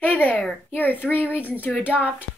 Hey there! Here are three reasons to adopt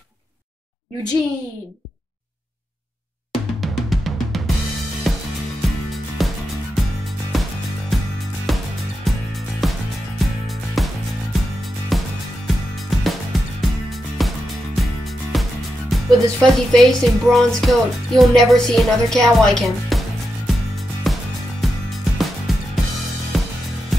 Eugene. With his fuzzy face and bronze coat, you'll never see another cat like him.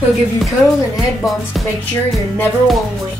He'll give you cuddles and head bumps to make sure you're never lonely.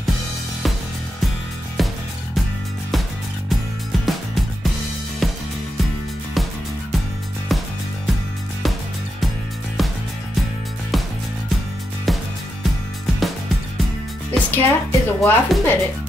This cat is a laugh a minute.